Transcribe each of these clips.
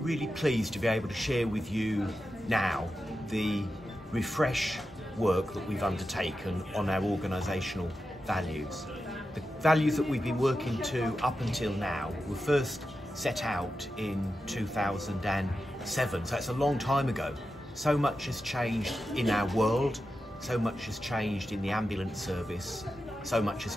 really pleased to be able to share with you now the refresh work that we've undertaken on our organisational values. The values that we've been working to up until now were first set out in 2007, so it's a long time ago. So much has changed in our world, so much has changed in the ambulance service, so much has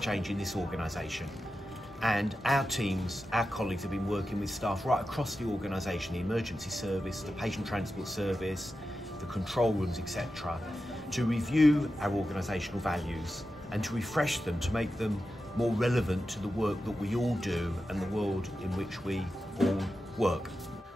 changed in this organisation. And our teams, our colleagues have been working with staff right across the organisation, the emergency service, the patient transport service, the control rooms, etc., to review our organisational values and to refresh them to make them more relevant to the work that we all do and the world in which we all work.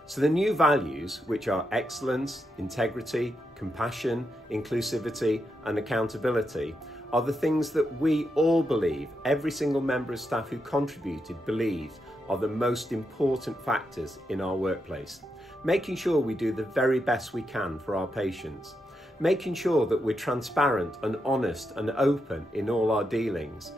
So the new values, which are excellence, integrity, compassion, inclusivity and accountability, are the things that we all believe, every single member of staff who contributed believes are the most important factors in our workplace. Making sure we do the very best we can for our patients. Making sure that we're transparent and honest and open in all our dealings.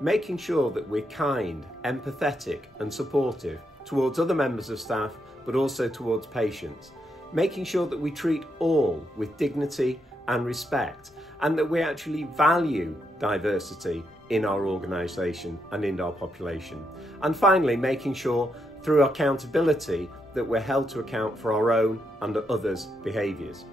Making sure that we're kind, empathetic and supportive towards other members of staff but also towards patients. Making sure that we treat all with dignity and respect and that we actually value diversity in our organisation and in our population. And finally, making sure through accountability that we're held to account for our own and others' behaviours.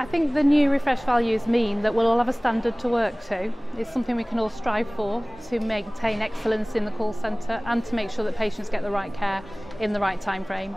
I think the new refresh values mean that we'll all have a standard to work to. It's something we can all strive for to maintain excellence in the call centre and to make sure that patients get the right care in the right time frame.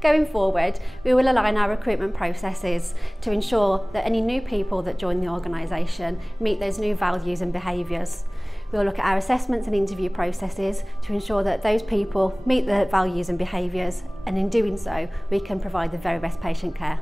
Going forward, we will align our recruitment processes to ensure that any new people that join the organisation meet those new values and behaviours. We'll look at our assessments and interview processes to ensure that those people meet the values and behaviours and in doing so we can provide the very best patient care.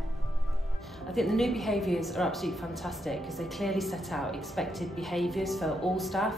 I think the new behaviours are absolutely fantastic because they clearly set out expected behaviours for all staff,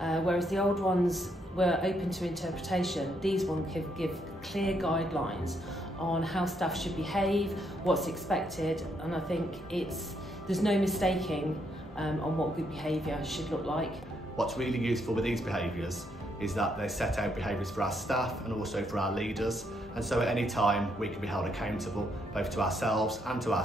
uh, whereas the old ones were open to interpretation. These ones give, give clear guidelines on how staff should behave, what's expected, and I think it's there's no mistaking um, on what good behaviour should look like. What's really useful with these behaviours is that they set out behaviours for our staff and also for our leaders and so at any time we can be held accountable both to ourselves and to our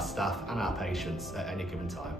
staff and our patients at any given time.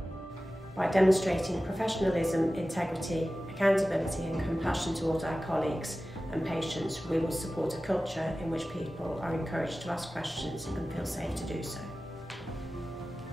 By demonstrating professionalism, integrity, accountability and compassion towards our colleagues, and patients, we will support a culture in which people are encouraged to ask questions and feel safe to do so.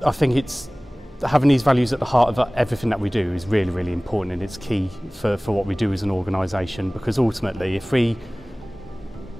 I think it's having these values at the heart of everything that we do is really, really important and it's key for, for what we do as an organisation because ultimately if we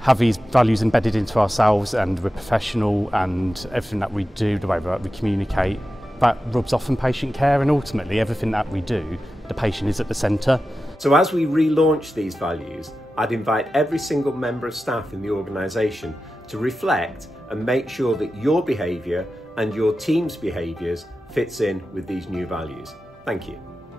have these values embedded into ourselves and we're professional and everything that we do, the way that we communicate, that rubs off on patient care and ultimately everything that we do, the patient is at the centre. So as we relaunch these values, I'd invite every single member of staff in the organisation to reflect and make sure that your behaviour and your team's behaviours fits in with these new values. Thank you.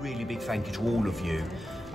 Really big thank you to all of you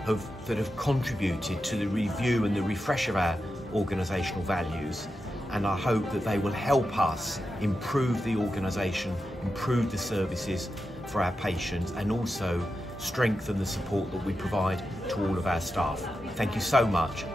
have, that have contributed to the review and the refresh of our organisational values and I hope that they will help us improve the organisation, improve the services for our patients and also strengthen the support that we provide to all of our staff. Thank you so much